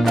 Hey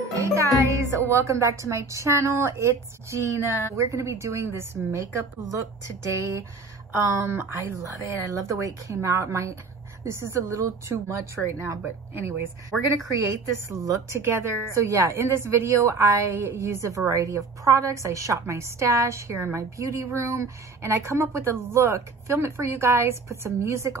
guys, welcome back to my channel. It's Gina. We're gonna be doing this makeup look today. Um, I love it. I love the way it came out. My this is a little too much right now, but anyways, we're gonna create this look together. So yeah, in this video, I use a variety of products. I shop my stash here in my beauty room and I come up with a look, film it for you guys, put some music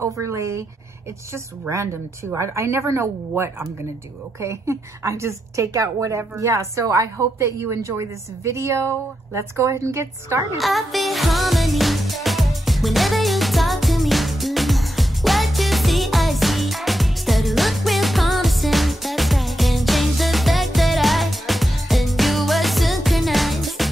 overlay. It's just random too. I, I never know what I'm gonna do, okay? I just take out whatever. Yeah, so I hope that you enjoy this video. Let's go ahead and get started.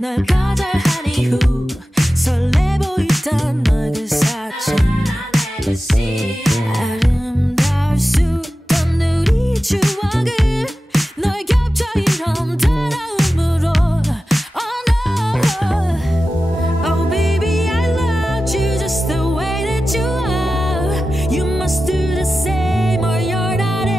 Yeah.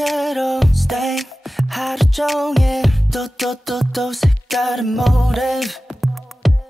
채로 stay. 하루 종일 또 또 또 또 색다른 motive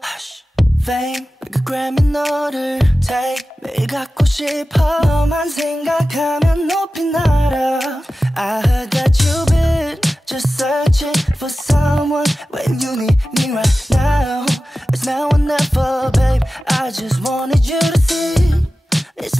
Hush fame. like a Grammy 너를 take. 매일 갖고 싶어. 너만 생각하면 높이 날아. I heard that you've been just searching for someone when you need me right now. It's now or never babe. I just wanted you to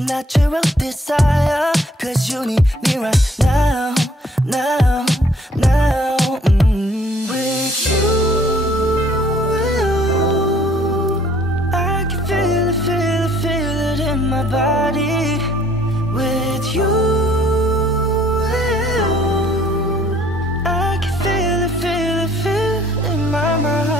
natural desire. Cause you need me right now, now.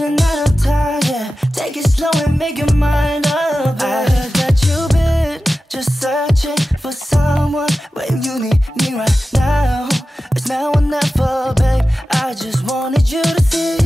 running out of time. Yeah. Take it slow and make your mind up. I heard that you've been just searching for someone when you need me right now. It's now or never, babe. I just wanted you to see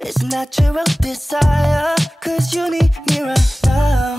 it's natural desire. Cause you need me right now,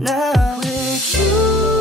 now with you.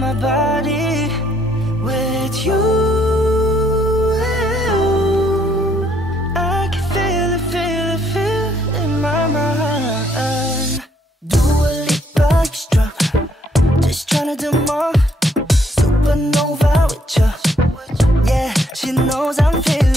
my body with you. knows I'm feeling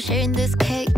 sharing this cake.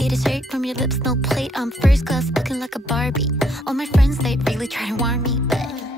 Eat it straight from your lips, no plate. I'm first class, looking like a Barbie. All my friends, they really try to warn me, but.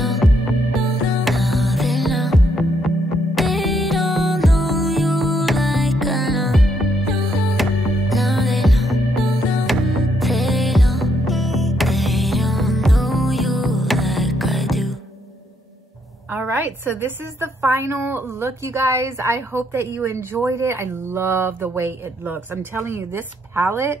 Right, so this is the final look, you guys. I hope that you enjoyed it. I love the way it looks. I'm telling you, this palette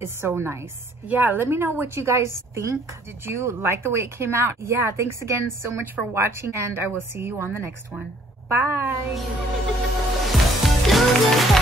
is so nice. Yeah, let me know what you guys think. Did you like the way it came out? Yeah, thanks again so much for watching and I will see you on the next one. Bye.